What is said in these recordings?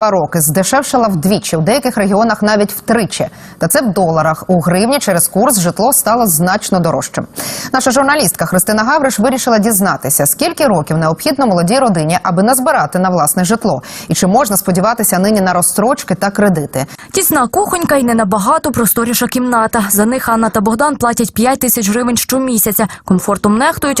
Два роки здешевшила вдвічі, у деяких регіонах навіть втричі. Та це в доларах. У гривні через курс житло стало значно дорожчим. Наша журналістка Христина Гавриш вирішила дізнатися, скільки років необхідно молодій родині, аби назбирати на власне житло, і чи можна сподіватися нині на розстрочки та кредити. Тісна кухонька і не набагато просторіша кімната. За них Анна та Богдан платять 5 тисяч гривень щомісяця. Комфортом нехтують,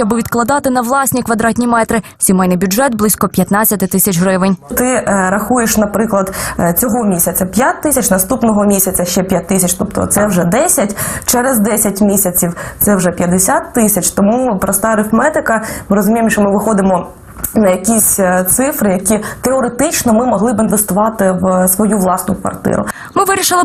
аби відкладати на власні квадратні метри. Сімейний бюджет близько 15 тисяч гривень. Ти е, рахуєш, наприклад, е, цього місяця 5 тисяч, наступного місяця ще 5 тисяч, тобто це вже 10, через 10 місяців це вже 50 тисяч. Тому проста арифметика. Ми розуміємо, що ми виходимо. На якісь е, цифри, які теоретично ми могли б інвестувати в свою власну квартиру. Ми вирішили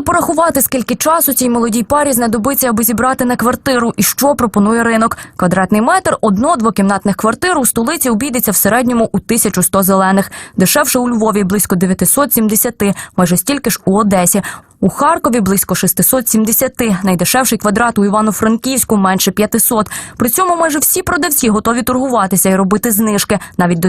порахувати, скільки часу цій молодій парі знадобиться, аби зібрати на квартиру, і що пропонує ринок. Квадратний метр одно-двокімнатних квартир у столиці обійдеться в середньому у 1100 зелених. Дешевше у Львові близько 970, майже стільки ж у Одесі. У Харкові близько 670, найдешевший квадрат у Івано-Франківську менше 500. При цьому майже всі продавці готові торгуватися і робити знижки навіть до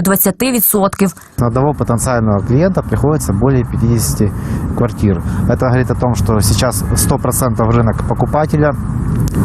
20%. На одного потенціального клієнта приходиться більше 50 квартир. Це говорить о том, що зараз 100% ринок покупателя.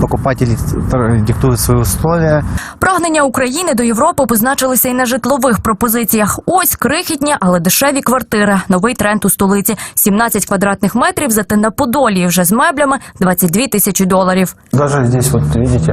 Покупатель тр- диктует свои условия. Прагнення України до Європи позначилися і на житлових пропозиціях. Ось крихітні, але дешеві квартири. Новий тренд у столиці. 17 квадратних метрів, зате на Подолі вже з меблями 22 тисячі доларів. Даже здесь, вот видите,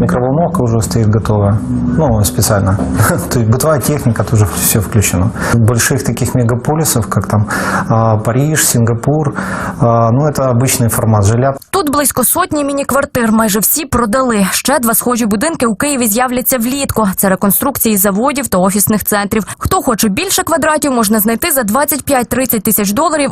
микроволновка уже стоит готовая. Ну, специально. То есть бытовая техника тоже все включено. Больших таких мегаполисов, как там а, Париж, Сингапур, а, ну, это обычный формат жилья. Тут близько сотні міні-квартир. Майже всі продали. Ще два схожі будинки у Києві з'являться влітку. Це реконструкції заводів та офісних центрів. Хто хоче більше квадратів, можна знайти за 25-30 тисяч доларів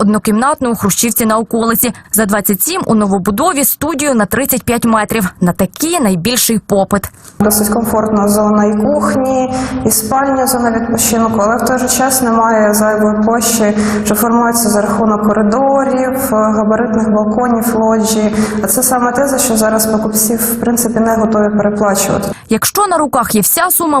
однокімнатну у Хрущівці на околиці. За 27 у новобудові студію на 35 метрів. На такі найбільший попит. Досить комфортна зона і кухні, і спальня зона відпочинку, але в той же час немає зайвої площі, що формується за рахунок коридорів, габаритних балконів, лоджій. А це саме те, за що зараз покупці в принципі не готові переплачувати. Якщо на руках є вся сума,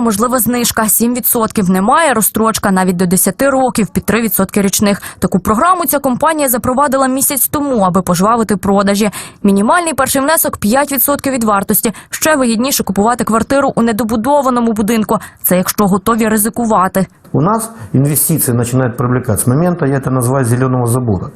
можлива знижка 7%. Немає розстрочка навіть до 10 років під 3% річних. Таку програму ця компанія запровадила місяць тому, аби пожвавити продажі. Мінімальний перший внесок 5% від вартості. Ще вигідніше купувати квартиру у недобудованому будинку. Це якщо готові ризикувати. У нас инвестиции начинают привлекать с момента, я это называю зеленого забора.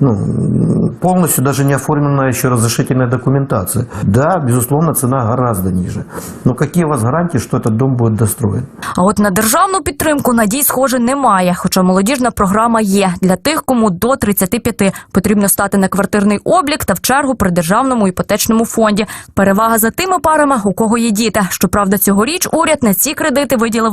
Ну, полностью даже не оформленная еще разрешительная документация. Да, безусловно, цена гораздо ниже. Но какие у вас гарантии, что этот дом будет достроен? А от на державну підтримку надій, схоже, немає. Хоча молодіжна програма є для тих, кому до 35 потрібно стати на квартирний облік та в чергу при державному іпотечному фонді. Перевага за тими парами, у кого є діти. Щоправда, цьогоріч уряд на ці кредити виділив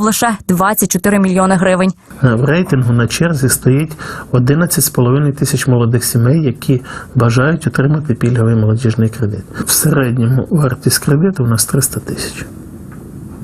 лише 24 мільйони гривень. В рейтингу на черзі стоїть 11,5 тисяч молодих сімей, які бажають отримати пільговий молодіжний кредит. В середньому вартість кредиту у нас 300 тисяч.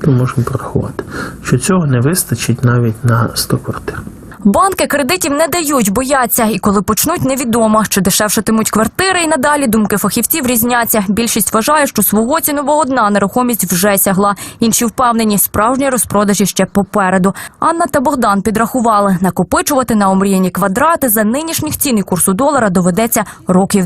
Ми можемо порахувати, що цього не вистачить навіть на 100 квартир. Банки кредитів не дають, бояться, і коли почнуть, невідомо. Чи дешевшатимуть квартири і надалі думки фахівців різняться. Більшість вважає, що свого цінового дна нерухомість вже сягла. Інші впевнені, справжні розпродажі ще попереду. Анна та Богдан підрахували, накопичувати на омріяні квадрати за нинішніх цін і курсу долара доведеться років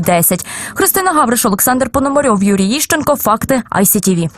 10. Христина Гавриш, Олександр Пономарьов, Юрій Іщенко. Факти ICTV.